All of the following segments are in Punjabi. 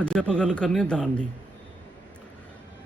ਅੱਜ ਆਪਾਂ ਗੱਲ ਕਰਨੀ ਹੈ ਦਾਨ ਦੀ।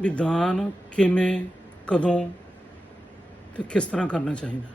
ਵੀ ਦਾਨ ਕਿਵੇਂ, ਕਦੋਂ ਤੇ ਕਿਸ ਤਰ੍ਹਾਂ ਕਰਨਾ ਚਾਹੀਦਾ।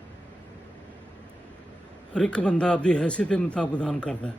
ਹਰ ਇੱਕ ਬੰਦਾ ਆਪਦੀ ਹੈਸੀਅਤ ਦੇ ਮੁਤਾਬਕ ਦਾਨ ਕਰਦਾ ਹੈ।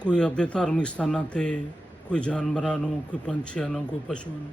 ਕੋਈ ਆਪਦੇ ਧਾਰਮਿਕ ਸਥਾਨਾਂ ਤੇ, ਕੋਈ ਜਾਨਵਰਾਂ ਨੂੰ, ਕੋਈ ਪੰਛੀਆਂ ਨੂੰ, ਕੋਈ ਪਸ਼ੂਆਂ ਨੂੰ।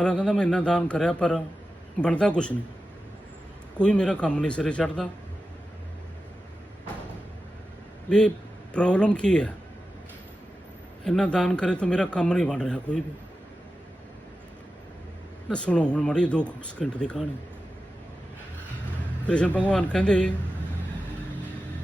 ਅਗਲਾ ਕਹਿੰਦਾ, ਮੈਂ ਇੰਨਾ ਦਾਨ ਕਰਿਆ, ਪਰ ਬਣਦਾ ਕੁਛ ਨਹੀਂ। ਕੋਈ ਮੇਰਾ ਕੰਮ ਨਹੀਂ ਸਿਰੇ ਚੜਦਾ ਵੀ ਪ੍ਰੋਬਲਮ ਕੀ ਹੈ? ਇੰਨਾ ਦਾਨ ਕਰੇ ਤਾਂ ਮੇਰਾ ਕੰਮ ਨਹੀਂ ਬਣ ਰਿਹਾ ਕੋਈ ਵੀ। ਨਾ ਸੁਣੋ ਹੁਣ ਮੜੀ 2 ਸਕਿੰਟ ਦੀ ਕਹਾਣੀ। ਕ੍ਰਿਸ਼ਨ ਭਗਵਾਨ ਕਹਿੰਦੇ,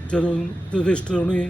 ਜਦੋਂ ਯੁਧਿਸ਼ਠਰ ਨੇ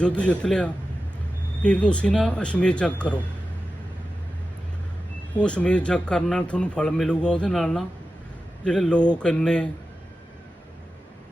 ਯੁੱਧ ਜਿੱਤ ਲਿਆ, ਫਿਰ ਤੁਸੀਂ ਨਾ ਅਸ਼ਮੇਧ ਜਗ ਕਰੋ। ਉਹ ਅਸ਼ਮੇਧ ਜਗ ਕਰਨ ਨਾਲ ਤੁਹਾਨੂੰ ਫਲ ਮਿਲੂਗਾ, ਉਹਦੇ ਨਾਲ ਨਾ ਜਿਹੜੇ ਲੋਕ ਇੰਨੇ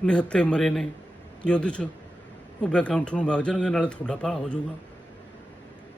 ਨਿਹੱਤੇ ਮਰੇ ਨੇ ਯੁੱਧ 'ਚ, ਉਹ ਬੈਕਾਊਂਟ ਨੂੰ ਵਗ ਜਾਣਗੇ, ਨਾਲੇ ਤੁਹਾਡਾ ਭਲਾ ਹੋ ਜਾਊਗਾ।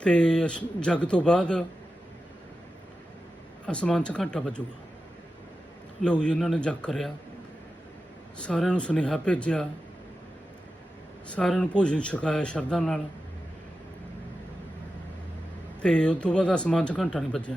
ਤੇ ਅਸ਼- ਜੱਗ ਤੋਂ ਬਾਅਦ ਅਸਮਾਨ 'ਚ ਘੰਟਾ ਵੱਜੂਗਾ। ਲੋਕ ਜਿਨ੍ਹਾਂ ਨੇ ਜੱਗ ਕਰਿਆ, ਸਾਰਿਆਂ ਨੂੰ ਸੁਨੇਹਾ ਭੇਜਿਆ, ਸਾਰਿਆਂ ਨੂੰ ਭੋਜਨ ਛਕਾਇਆ ਸ਼ਰਧਾ ਨਾਲ। ਤੇ ਉਸ ਤੋਂ ਬਾਅਦ ਅਸਮਾਨ 'ਚ ਘੰਟਾ ਨਹੀਂ ਵੱਜਿਆ।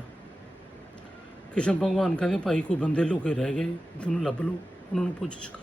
ਕ੍ਰਿਸ਼ਨ ਭਗਵਾਨ ਕਹਿੰਦੇ, ਭਾਈ, ਕੋਈ ਬੰਦੇ ਲੁਕੇ ਰਹਿ ਗਏ ਤੁਹਾਨੂੰ ਲੱਭ ਲਓ, ਉਹਨਾਂ ਨੂੰ ਭੋਜਨ ਛਕਾ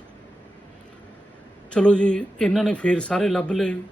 ਚਲੋ ਜੀ, ਇਹਨਾਂ ਨੇ ਫੇਰ ਸਾਰੇ ਲੱਭ ਲਏ,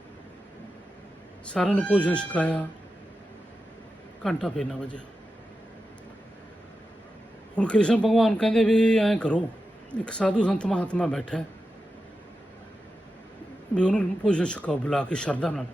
ਸਾਰਿਆਂ ਨੂੰ ਭੋਜਨ ਛਕਾਇਆ। ਘੰਟਾ ਫੇਰ ਨਾ ਵੱਜਿਆ ਹੁਣ ਕ੍ਰਿਸ਼ਨ ਭਗਵਾਨ ਕਹਿੰਦੇ ਵੀ ਐਂ ਕਰੋ, ਇੱਕ ਸਾਧੂ ਸੰਤ ਮਹਾਤਮਾ ਬੈਠਾ ਵੀ ਉਹਨੂੰ ਭੋਜਨ ਛਕਾਓ ਬੁਲਾ ਕੇ ਸ਼ਰਧਾ ਨਾਲ।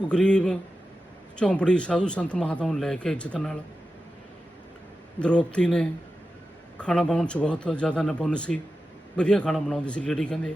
ਉਹ ਗਰੀਬ, ਝੌਂਪੜੀ ਸਾਧੂ ਸੰਤ ਮਹਾਤਮਾ ਨੂੰ ਲੈ ਕੇ ਇੱਜ਼ਤ ਨਾਲ ਦ੍ਰੋਪਦੀ ਨੇ ਖਾਣਾ ਬਣਾਉਣ 'ਚ ਬਹੁਤ ਜ਼ਿਆਦਾ ਨਿਪੁੰਨ ਸੀ, ਵਧੀਆ ਖਾਣਾ ਬਣਾਉਂਦੀ ਸੀ, ਲੇਡੀ ਕਹਿੰਦੇ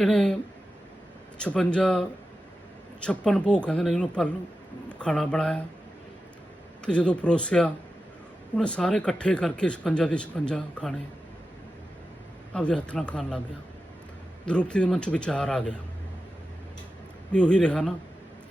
ਇਹਨੇ 56 56 ਭੋਗ ਕਹਿੰਦੇ ਨੇ ਜਿਹਨੂੰ ਪਰ ਖਾਣਾ ਬਣਾਇਆ। ਤੇ ਜਦੋਂ ਪਰੋਸਿਆ, ਉਹਨੇ ਸਾਰੇ ਇਕੱਠੇ ਕਰਕੇ 56 ਦੇ 56 ਖਾਣੇ। ਆਪਦੇ ਹੱਥ ਨਾਲ ਖਾਣ ਲੱਗ ਗਿਆ। ਦ੍ਰੋਪਦੀ ਦੇ ਮਨ 'ਚ ਵਿਚਾਰ ਆ ਗਿਆ ਵੀ ਉਹੀ ਰਿਹਾ ਨਾ,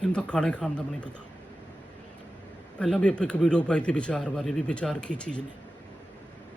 ਇਹਨੂੰ ਤਾਂ ਖਾਣੇ ਖਾਣ ਦਾ ਵੀ ਨਹੀਂ ਪਤਾ। ਪਹਿਲਾਂ ਵੀ ਆਪਾਂ ਇੱਕ ਵੀਡੀਓ ਪਾਈ ਤੇ ਵਿਚਾਰ ਬਾਰੇ ਵੀ ਵਿਚਾਰ ਕੀ ਚੀਜ਼ ਨੇ।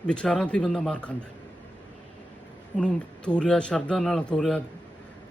ਵਿਚਾਰਾਂ ਤੇ ਬੰਦਾ ਮਾਰ ਖਾਂਦਾ। ਉਹਨੂੰ ਤੋਰਿਆ, ਸ਼ਰਧਾ ਨਾਲ ਤੋਰਿਆ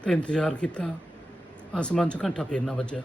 ਤੇ ਇੰਤਜ਼ਾਰ ਕੀਤਾ। ਆਸਮਾਨ 'ਚ ਘੰਟਾ ਫੇਰ ਨਾ ਵੱਜਿਆ।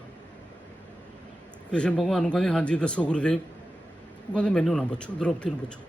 ਕ੍ਰਿਸ਼ਨ ਭਗਵਾਨ ਨੂੰ ਕਹਿੰਦੇ, ਹਾਂਜੀ, ਦੱਸੋ ਗੁਰਦੇਵ। ਉਹ ਕਹਿੰਦੇ, ਮੈਨੂੰ ਨਾ ਪੁੱਛੋ, ਦ੍ਰੋਪਦੀ ਨੂੰ ਪੁੱਛੋ।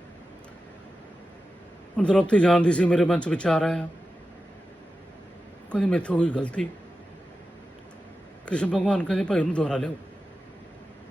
ਹੁਣ ਦ੍ਰੋਪਦੀ ਜਾਣਦੀ ਸੀ, ਮੇਰੇ ਮਨ 'ਚ ਵਿਚਾਰ ਆਇਆ। ਉਹ ਕਹਿੰਦੀ, ਮੈਥੋਂ ਹੋਈ ਗਲਤੀ। ਕ੍ਰਿਸ਼ਨ ਭਗਵਾਨ ਕਹਿੰਦੇ, ਭਾਈ, ਉਹਨੂੰ ਦੁਬਾਰਾ ਲਿਆਓ।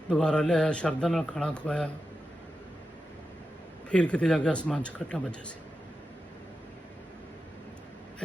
ਦੁਬਾਰਾ ਲਿਆਇਆ, ਸ਼ਰਧਾ ਨਾਲ ਖਾਣਾ ਖਵਾਇਆ। ਫਿਰ ਕਿਤੇ ਜਾ ਕੇ ਅਸਮਾਨ 'ਚ ਘਟਨਾ ਵੱਜਿਆ ਸੀ।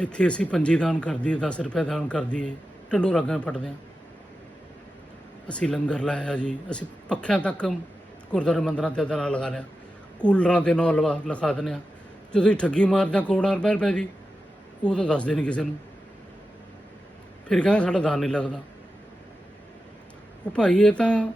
ਇੱਥੇ ਅਸੀਂ ਪੰਜੀ ਦਾਨ ਕਰ ਦਈਏ 10 ਰੁਪਏ ਦਾਨ ਕਰ ਦਈਏ। ਢੰਡੋਰਾ ਗਾਂ ਪਟਦੇ ਹਾਂ ਅਸੀਂ ਲੰਗਰ ਲਾਇਆ ਜੀ। ਅਸੀਂ ਪੱਖਿਆਂ ਤੱਕ ਗੁਰਦੁਆਰੇ ਮੰਦਰਾਂ ਤੇ ਨਾਂ ਲਗਾ ਲਿਆ। ਕੂਲਰਾਂ ਤੇ ਨੌ ਲਵਾ ਲਿਖਾ ਦਿੰਦੇ ਆ ਜਦੋਂ ਅਸੀਂ ਠੱਗੀ ਮਾਰਦੇ ਹਾਂ, ਕਰੋੜਾਂ ਰੁਪਏ ਰੁਪਏ ਦੀ, ਉਹ ਤਾਂ ਦੱਸਦੇ ਨਹੀਂ ਕਿਸੇ ਨੂੰ। ਫਿਰ ਕਹਿੰਦਾ ਸਾਡਾ ਦਾਨ ਨਹੀਂ ਲੱਗਦਾ। ਉਹ ਭਾਈ, ਇਹ ਤਾਂ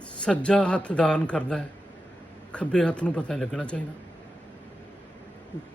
ਸੱਜਾ ਹੱਥ ਦਾਨ ਕਰਦਾ ਹੈ। ਖੱਬੇ ਹੱਥ ਨੂੰ ਪਤਾ ਨਹੀਂ ਲੱਗਣਾ ਚਾਹੀਦਾ।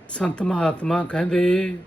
ਸੰਤ ਮਹਾਤਮਾ ਕਹਿੰਦੇ,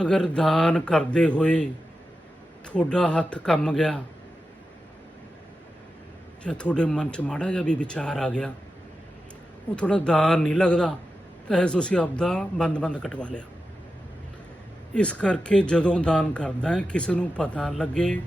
ਅਗਰ ਦਾਨ ਕਰਦੇ ਹੋਏ ਤੁਹਾਡਾ ਹੱਥ ਕੰਮ ਗਿਆ ਜਾਂ ਤੁਹਾਡੇ ਮਨ 'ਚ ਮਾੜਾ ਜਿਹਾ ਵੀ ਵਿਚਾਰ ਆ ਗਿਆ, ਉਹ ਤੁਹਾਡਾ ਦਾਨ ਨਹੀਂ ਲੱਗਦਾ, ਤਾਂ ਇਸ ਤੁਸੀਂ ਆਪਦਾ ਬੰਦ-ਬੰਦ ਕਟਵਾ ਲਿਆ। ਇਸ ਕਰਕੇ ਜਦੋਂ ਦਾਨ ਕਰਦਾ ਹੈ, ਕਿਸੇ ਨੂੰ ਪਤਾ ਲੱਗੇ,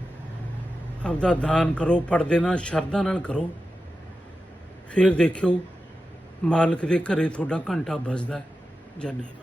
ਆਪਦਾ ਦਾਨ ਕਰੋ, ਪਰਦੇ ਨਾਲ, ਸ਼ਰਧਾ ਨਾਲ ਕਰੋ, ਫਿਰ ਦੇਖਿਓ ਮਾਲਕ ਦੇ ਘਰੇ ਤੁਹਾਡਾ ਘੰਟਾ ਵੱਜਦਾ ਜਾਂ ਨਹੀਂ।